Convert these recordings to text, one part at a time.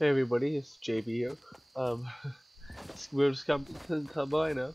Hey everybody, it's JB here. Um, we're just couldn't come by now,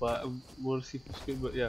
but I want to see it's good. But yeah,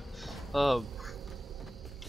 um,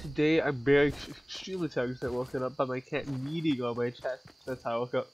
today I'm very extremely tired because I woken up by my cat kneading on my chest. That's how I woke up.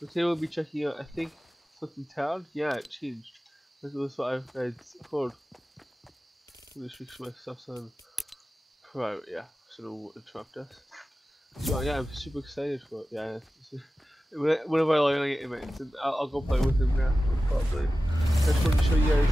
So today we'll be checking out. I think something town. Yeah, it changed. This was what I've I'd heard. Let me fix my stuff on private. Yeah, so it will interrupt us. So yeah, I'm super excited for it. Yeah. Whenever I learn it, I'll, I'll go play with him now. Probably. I just want to show you guys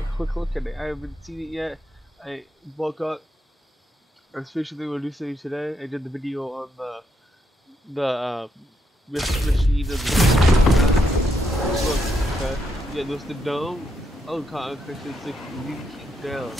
a quick look at it. I haven't seen it yet. I woke up. I was finishing releasing today. I did the video on the the uh, machine and the uh, yeah, there's the dome. Oh god, it's like leaking down.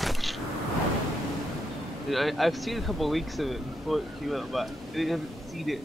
I, I've seen a couple leaks of it before it came out, but I haven't seen it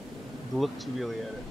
look too really at it.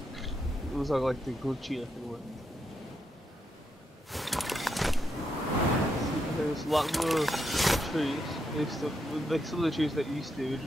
It was like the glitchy looking one. There's a lot more trees. Used like some of the trees that used to.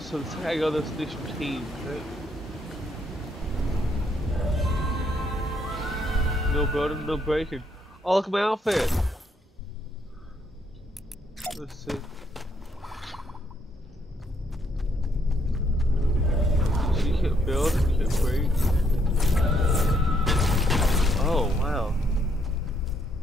So it's like I got this this change, right? No building, no breaking. Oh look at my outfit! Let's see. can't build. Oh, wow.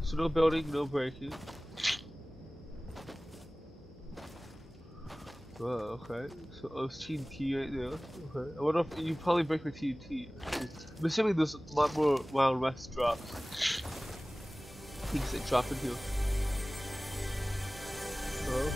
So no building, no breaking. Oh, okay. So oh, it's TNT right there. Okay. I wonder if you probably break with TNT. I'm assuming there's a lot more Wild West drops. Things that drop in here. Oh.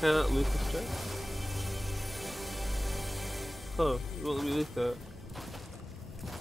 Cannot loot this. Huh, you won't let me lift that.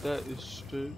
That is strange.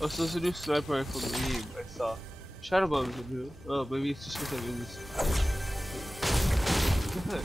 Oh, so there's a new sniper rifle meme I saw. Shadow Bomb is new. Oh, maybe it's just because I'm in this.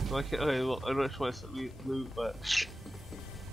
well, I can't. Okay, well, I don't sure want to loot, but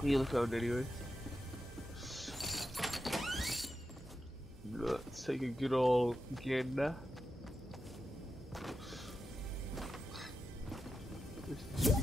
we look around anyway. Let's take a good old gander.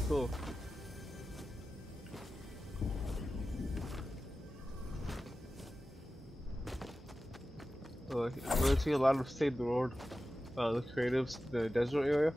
This is cool. Uh, we're seeing a lot of Save the World, uh, the creatives, the desert area.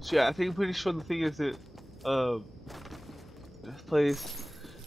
So yeah, I think I'm pretty sure the thing is that, uh, this place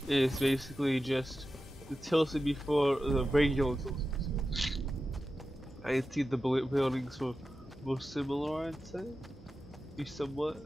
is basically just the Tilson before the regular Tilson. I see the buildings were most similar, I'd say be somewhat.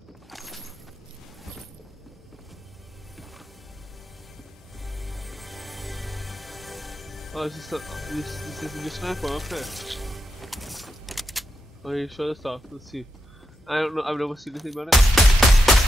Oh, is this, a, this, this isn't just sniper, okay. Oh, you show this off, let's see. I don't know, I've never seen anything about it.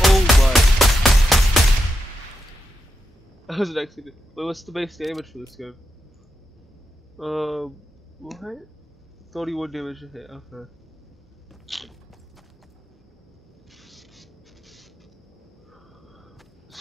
Oh my. That was an accident. Wait, what's the base damage for this gun? Um, what? 31 damage a hit, okay.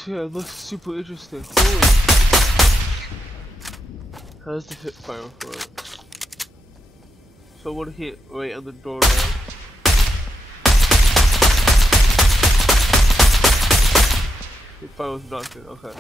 Yeah, it looks super interesting. Holy. How's the hit fire for it? So I want to hit right on the door now. Hit fire was not good, okay.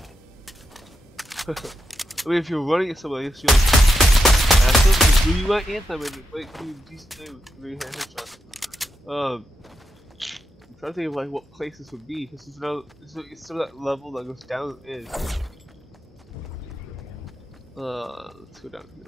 I mean, if you're running at somebody, it's just awesome. You might anthem and like do decent things with three hand headshots. Um, trying to think of like what place this would be. This is no, it's, it's still that level that goes down is. Uh, let's go down here.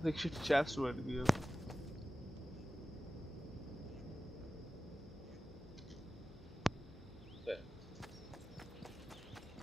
I think shift chest reminded me of.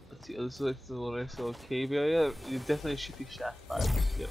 Let's see, this is like the little nice little cave area. You definitely should be shaft. Yep.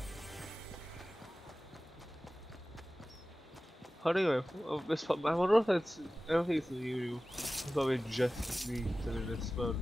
Oh, this I wonder if that's. I don't think it's new. It's probably just me in this mode.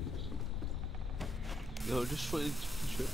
No, just for interest.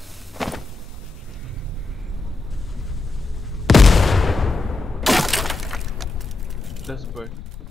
That's a bird.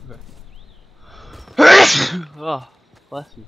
Okay. oh, bless you.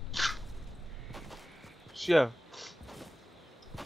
Yeah.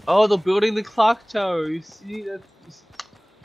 Oh, they're building the clock tower. You see, that's.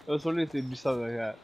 I was wondering if they'd do something like that.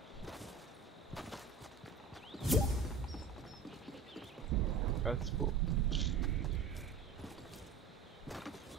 That's cool.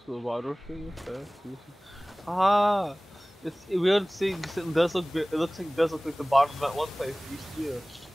Okay. Ah, it's weird seeing it does look. It looks like it does look like the bottom of that one place we used.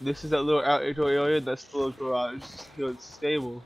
This is that little outdoor area. That's the little garage. You know, it's stables.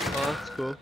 Oh, that's cool.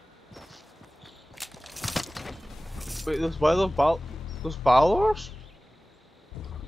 Wait, those why those ball those ballers?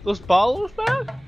Those ballers back?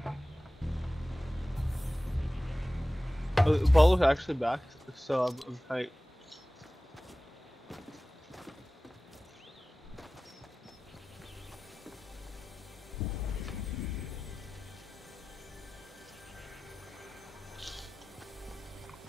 Oh, the ballers actually back, so I'm, I'm hyped.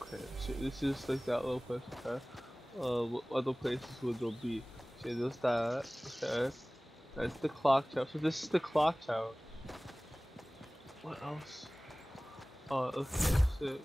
Okay, this is like that little place, okay? Uh, other places would there be? Okay, there's that, okay. That's the clock tower. So this is the clock tower. What else? Oh, okay.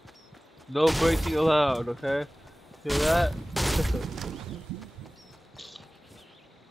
No breaking allowed, okay? Hear that?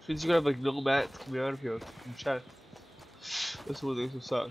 Since you're gonna have like no mats coming out of here from chat. This one makes some suck.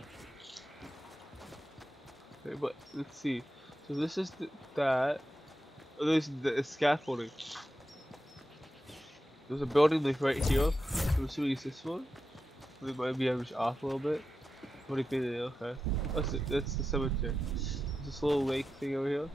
Okay, but let's see. So this is the, that. Oh, this is the scaffolding. There's a building like right here. I'm assuming it's this one. It might be average off a little bit. What do you think? Okay. That's it. That's the cemetery. This little lake thing over here.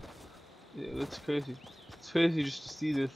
Yeah, that's crazy. It's crazy just to see this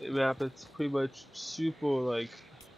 map. It's pretty much super like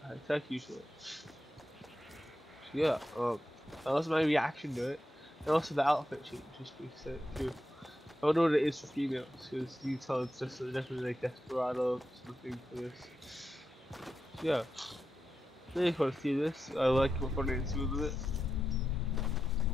high tech usually. yeah. Um. That was my reaction to it. And also the outfit change, just be sick too. I don't know what it is for females, because you tell it's just a definitely like desperado something for this. Yeah. Really fun to see this. I like what Fortnite's doing with it.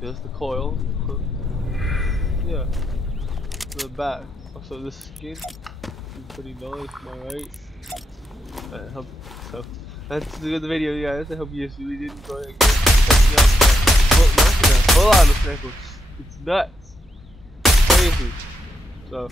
There's the coil. yeah. The back. Also this skin is pretty nice, am I right? I hope so. That's the video guys. I hope you guys really did enjoy it. It's nuts crazy. So,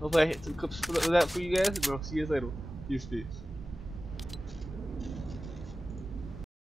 hopefully I hit some clips for that for you guys, and I'll see you guys later. Peace, peace.